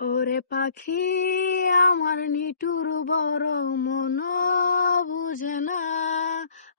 ওরে পাখি, আমার নিটুর বড় মন বুঝে না।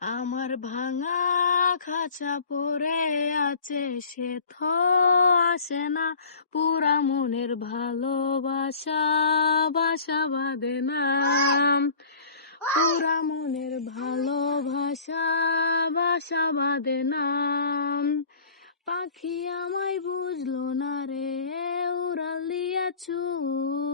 আমার ভাঙা খাঁচা পরে আছে, সে থ আসে না। পুরা মনের ভালোবাসা, বাসা বাঁধে না। পুরা মনের ভালোবাসা, বাসা বাঁধে না। পাখি আমায়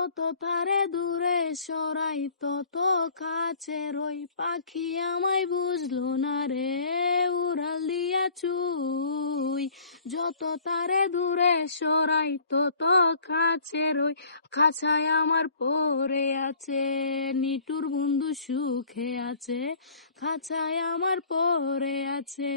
যত তারে দূরে সরাই তত কাছে রই পাখি আমায় বুঝলো না রে, উড়াল দিয়া চুই। যত তারে দূরে সরাই তত কাছে রই খাঁচায় আমার পরে আছে, নিটুর বন্ধু সুখে আছে, খাঁচায় আমার পরে আছে,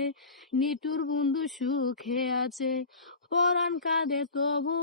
নিটুর বন্ধু সুখে আছে। পরাণ কাঁদে তবু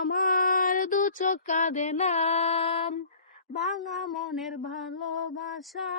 আমার চোখ কাঁদে নাম। ভাঙা মনের ভালোবাসা,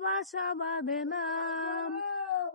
বাসা বাঁধে নাম।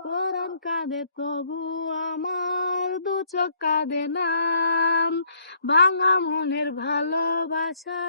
পরম কাঁদে, তবু আমার দু চোখ কাঁদে নাম। ভাঙা মনের ভালোবাসা,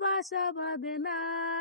বাসা বাঁধে না